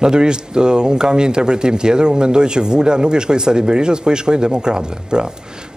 Natyrisht, unë kam një interpretim tjetër, unë mendoj që vula nuk i shkoi Sali Berishës, po i shkoi demokratëve. Pra,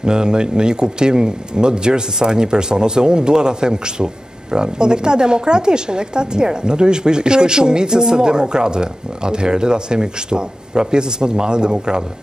në një kuptim më të gjerë sesa një person, ose unë dua ta them kështu. Pra, po dhe këta demokratë ishin, dhe këta të tjerët. Natyrisht, po i shkoi shumicës së demokratëve, atëherë, dhe ta themi kështu. Po. Pra, pjesës më të madhe po. demokratëve.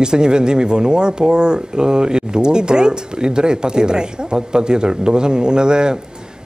Ishte një vendim i vonuar, por i dur... I drejtë? I drejtë, patjetër. I drejtë, patjetër. Domethënë, unë edhe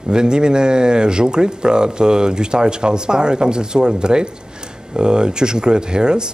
Vendimin e Zhukrit, pra të gjyqtarit të shkallës së parë, e kam cilësuar të drejtë, qysh në krye të herës,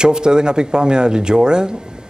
qoftë edhe nga pikëpamja ligjore,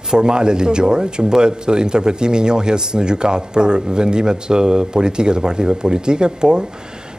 formale mhm. ligjore, që bëhet interpretimi i njohjes në gjykatë për po. vendimet politike të partive politike, por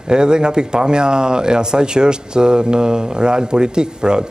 edhe nga pikëpamja e asaj që është në realpolitikë, pra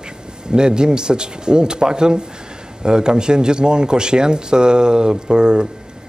ne e dimë se unë të paktën kam qenë gjithmonë koshient për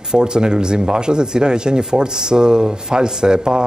forcën e Lulzim Bashës, e cila ka qenë një forcë false, e pa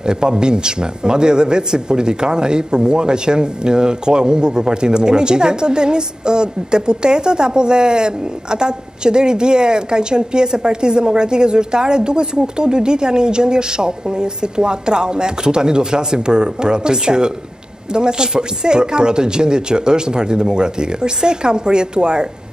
e pabindshme. Mhm. Madje edhe vetë si politikan ai për mua ka qenë një kohë e humbur për Partinë Demokratike. Megjithatë Denis deputetët apo dhe ata që deri dje kanë qenë pjesë e Partisë Demokratike zyrtare, duket sikur këto dy ditë janë në një gjendje shoku, në një situatë traume. Këtu tani do flasim për për atë që domethënë përse për, për atë gjendje që është në Partinë Demokratike. Përse kanë përjetuar